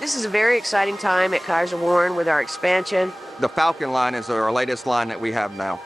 This is a very exciting time at Kysor Warren with our expansion. The Falcon line is our latest line that we have now.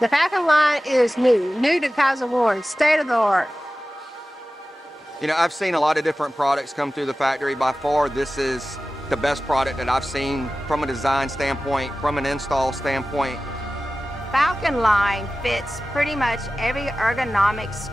The Falcon line is new, new to Kysor Warren, state of the art. You know, I've seen a lot of different products come through the factory. By far, this is the best product that I've seen from a design standpoint, from an install standpoint. Falcon line fits pretty much every ergonomics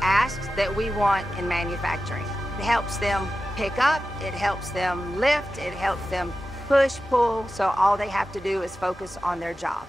ask that we want in manufacturing. It helps them pick up, it helps them lift, it helps them push, pull, so all they have to do is focus on their job.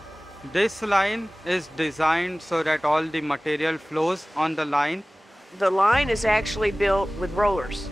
This line is designed so that all the material flows on the line. The line is actually built with rollers,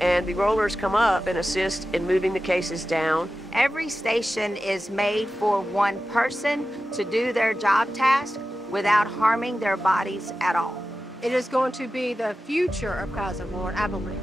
and the rollers come up and assist in moving the cases down. Every station is made for one person to do their job task without harming their bodies at all. It is going to be the future of Kysor Warren, I believe.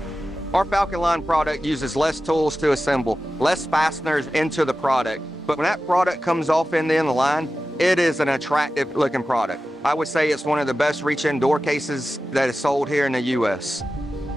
Our Falcon line product uses less tools to assemble, less fasteners into the product. But when that product comes off in the end of the line, it is an attractive looking product. I would say it's one of the best reach-in door cases that is sold here in the US.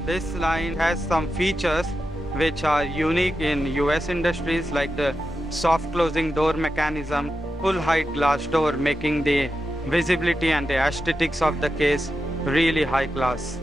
This line has some features which are unique in US industries like the soft closing door mechanism, full height glass door making the visibility and the aesthetics of the case really high class.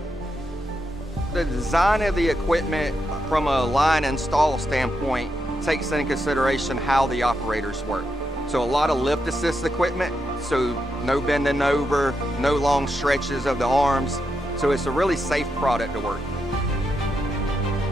The design of the equipment from a line install standpoint takes into consideration how the operators work. So a lot of lift assist equipment, so no bending over, no long stretches of the arms. So it's a really safe product to work.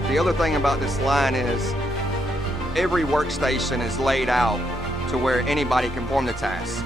The other thing about this line is every workstation is laid out to where anybody can perform the task.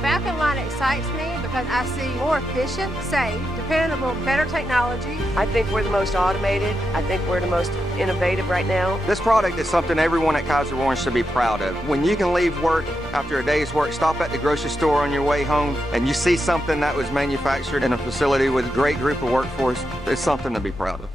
Falcon line excites me because I see more efficient, safe, dependable, better technology. I think we're the most automated. I think we're the most innovative right now. This product is something everyone at Kysor Warren should be proud of. When you can leave work after a day's work, stop at the grocery store on your way home, and you see something that was manufactured in a facility with a great group of workforce, it's something to be proud of.